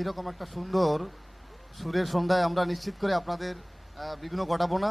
এইরকম একটা সুন্দর সুরের সন্ধ্যায় আমরা নিশ্চিত করে আপনাদের বিঘ্ন ঘটাবো না।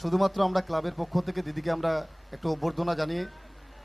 শুধুমাত্র আমরা ক্লাবের পক্ষ থেকে দিদিকে আমরা একটু অভ্যর্থনা জানিয়ে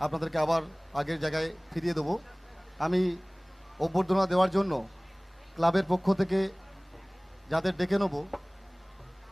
আপনাদেরকে আবার আগের জায়গায় ফিরিয়ে দেবো। আমি অভ্যর্থনা দেওয়ার জন্য ক্লাবের পক্ষ থেকে যাদের ডেকে নেব,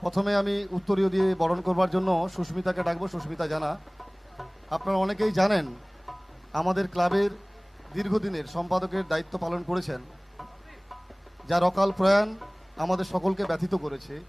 প্রথমে আমি উত্তরীয় দিয়ে বরণ করবার জন্য সুস্মিতাকে ডাকবো। সুস্মিতা জানা, আপনারা অনেকেই জানেন আমাদের ক্লাবের দীর্ঘদিনের সম্পাদকের দায়িত্ব পালন করেছেন। যার অকাল প্রয়াণ আমাদের সকলকে ব্যথিত করেছে।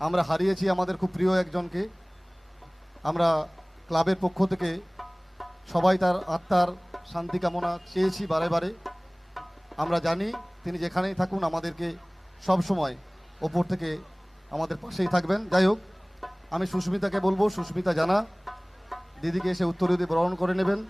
আমরা হারিয়েছি আমাদের খুব প্রিয় একজনকে। আমরা ক্লাবের পক্ষ থেকে সবাই তার আত্মার শান্তি কামনা চেয়েছি বারে বারে। আমরা জানি তিনি যেখানেই থাকুন আমাদেরকে সব সময় ওপর থেকে আমাদের পাশেই থাকবেন। যাই হোক, আমি সুস্মিতাকে বলব, সুস্মিতা জানা, দিদিকে এসে উত্তরীয় দিয়ে গ্রহণ করে নেবেন।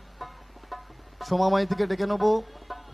সোমা মাইতিকে ডেকে নেব।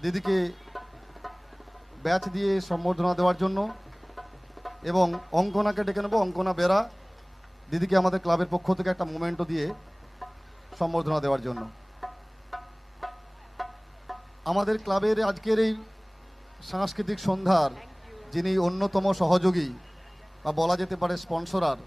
দিদিকে ব্যাচ দিয়ে সম্বর্ধনা দেওয়ার জন্য। এবং অঙ্কনাকে ডেকে নেব, অঙ্কনা বেরা। দিদিকে আমাদের ক্লাবের পক্ষ থেকে একটা মোমেন্টও দিয়ে সম্বর্ধনা দেওয়ার জন্য। আমাদের ক্লাবের আজকের এই সাংস্কৃতিক সন্ধ্যার, যিনি অন্যতম সহযোগী, বা বলা যেতে পারে স্পন্সরার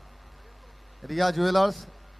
রিয়া জুয়েলার্স,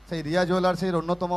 সেই রিয়া জুয়েলার্সের অন্যতম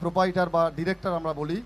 প্রোপাইটার বা ডিরেক্টর আমরা বলি,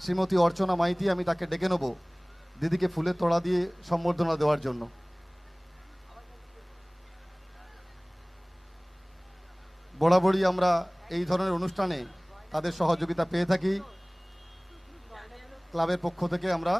শ্রীমতী অর্চনা মাইতি, আমি তাকে ডেকে নেব। দিদিকে ফুলের তোড়া দিয়ে সম্বর্ধনা দেওয়ার জন্য। বরাবরই আমরা এই ধরনের অনুষ্ঠানে তাদের সহযোগিতা পেয়ে থাকি। ক্লাবের পক্ষ থেকে আমরা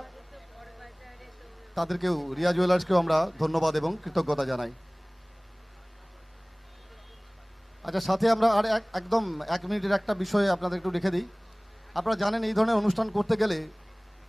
তাদেরকেও, রিয়া জুয়েলার্সকেও আমরা ধন্যবাদ এবং কৃতজ্ঞতা জানাই। আচ্ছা সাথে আমরা আর এক, একদম এক মিনিটের একটা বিষয়ে আপনাদের একটু রেখে দিই। আপনারা জানেন এই ধরনের অনুষ্ঠান করতে গেলে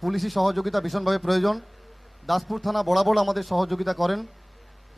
পুলিশি সহযোগিতা ভীষণভাবে প্রয়োজন। দাসপুর থানা বরাবর আমাদের সহযোগিতা করেন।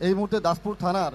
এই মুহূর্তে দাসপুর থানার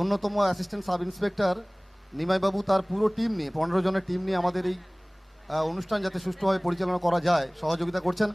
অন্যতম অ্যাসিস্ট্যান্ট সাব ইন্সপেক্টর নিমাইবাবু তার পুরো টিম নিয়ে, পনেরো জনের টিম নিয়ে আমাদের এই অনুষ্ঠান যাতে সুষ্ঠুভাবে পরিচালনা করা যায়, সহযোগিতা করছেন।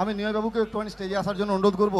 আমি নিমাইবাবুকে একটুখানি স্টেজে আসার জন্য অনুরোধ করব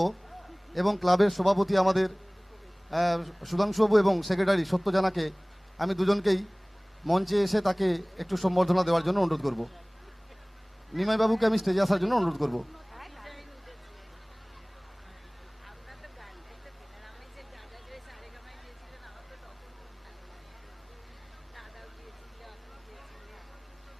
এবং ক্লাবের সভাপতি আমাদের সুধাংশুবাবু এবং সেক্রেটারি সত্যজানাকে আমি দুজনকেই মঞ্চে এসে তাকে একটু সম্বর্ধনা দেওয়ার জন্য অনুরোধ করব। নিমাইবাবুকে আমি স্টেজে আসার জন্য অনুরোধ করব।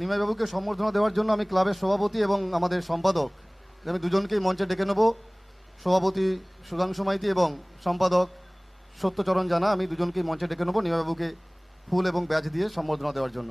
নিমাই বাবুকে সম্বর্ধনা দেওয়ার জন্য আমি ক্লাবের সভাপতি এবং আমাদের সম্পাদক, আমি দুজনকেই মঞ্চে ডেকে নেব। সভাপতি সুধাংশু মাইতি এবং সম্পাদক সত্যচরণ জানা, আমি দুজনকেই মঞ্চে ডেকে নেব। নিমাইবাবুকে ফুল এবং ব্যাচ দিয়ে সম্বর্ধনা দেওয়ার জন্য।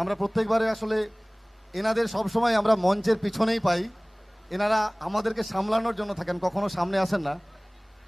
আমরা প্রত্যেকবারে আসলে এনাদের সবসময় আমরা মঞ্চের পিছনেই পাই। এনারা আমাদেরকে সামলানোর জন্য থাকেন, কখনো সামনে আসেন না।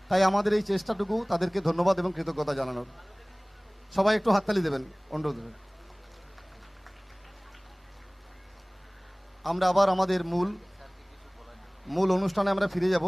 তাই আমাদের এই চেষ্টাটুকু তাদেরকে ধন্যবাদ এবং কৃতজ্ঞতা জানানোর। সবাই একটু হাততালি দেবেন, অনুরোধ আমরা আবার আমাদের মূল মূল অনুষ্ঠানে আমরা ফিরে যাব।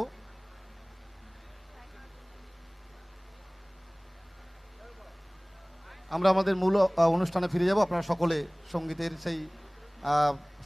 আমরা আমাদের মূল অনুষ্ঠানে ফিরে যাব। আপনারা সকলে সঙ্গীতের সেই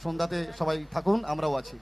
সন্ধ্যাতে সবাই থাকুন, আমরাও আছি।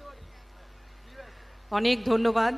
অনেক ধন্যবাদ।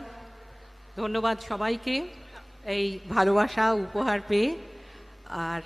ধন্যবাদ সবাইকে এই ভালোবাসা, উপহার পেয়ে। আর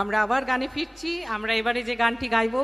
আমরা আবার গানে ফিরছি। আমরা এবারে যে গানটি গাইব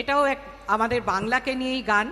এটাও এক আমাদের বাংলাকে নিয়েই গান।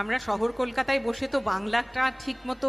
আমরা শহর কলকাতায় বসে তো বাংলাটা ঠিকমতো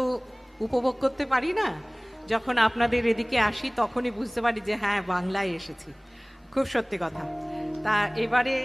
উপভোগ করতে পারি না। যখন আপনাদের এদিকে আসি, তখনই বুঝতে পারি যে হ্যাঁ বাংলায় এসেছি। খুব সত্যি কথা। তা এবারে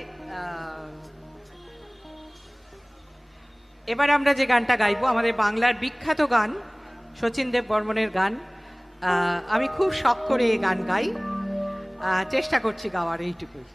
এবার আমরা যে গানটা গাইবো, আমাদের বাংলার বিখ্যাত গান শচীন দেব বর্মনের গান আমি খুব শখ করে এই গান গাই। চেষ্টা করছি গাওয়ার এইটুকুই।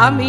আমি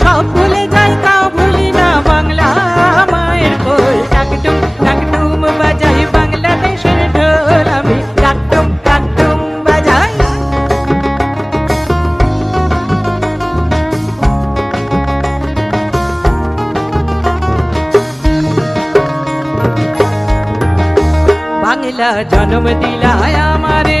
জন্ম দিলায় আমারে।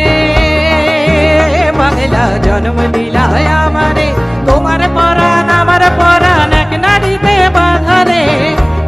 বাংলা জন্ম দিলায় আমারে। তোমার পরাণ, আমার পরাণ, এক নারীতে বাধারে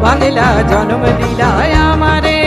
বাংলা জন্ম দিলায় আমারে।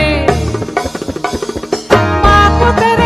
মা পুতের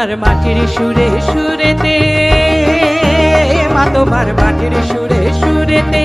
তোমার মাটির সুরে সুরেতে, মা তোমার মাটির সুরে সুরেতে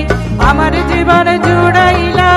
আমার জীবন জুড়াইলা।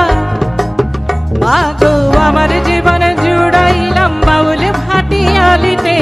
মা গো, আমার জীবন জুড়াইলাম বাউল ভাটিয়ালিতে,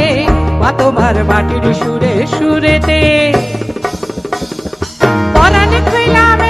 মা তোমার মাটির সুরে সুরেতে। পরাণে কইলাম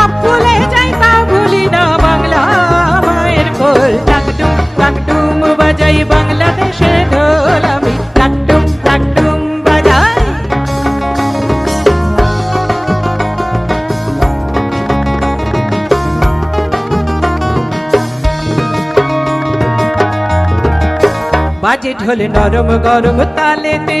বাজে ঢোল নরম গরম তালেতে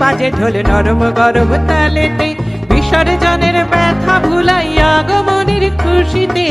বাজে ঢোল নরম গরম তালেতে, বিসর্জনের ব্যথা ভুলাইয়া আগমনের খুশিতে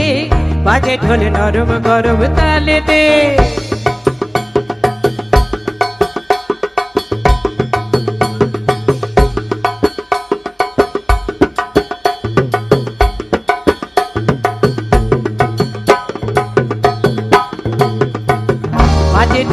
বাজে ঢোল নরম গরম তালেতে।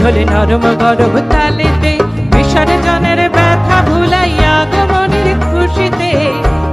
ঢোলে নরম গরম তালেতে বিসর্জনের ব্যথা ভুলাইয়া আগমনের খুশিতে,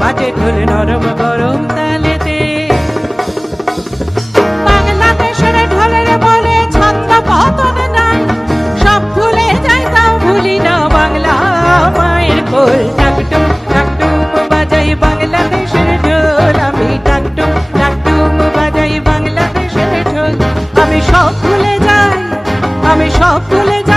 বাজে ঢোলে নরম গরম তালেতে। বাংলাদেশের ঢোলের বলে পতন নাই সব ভুলে যাই তাও ভুলি না বাংলা মায়ের কোল।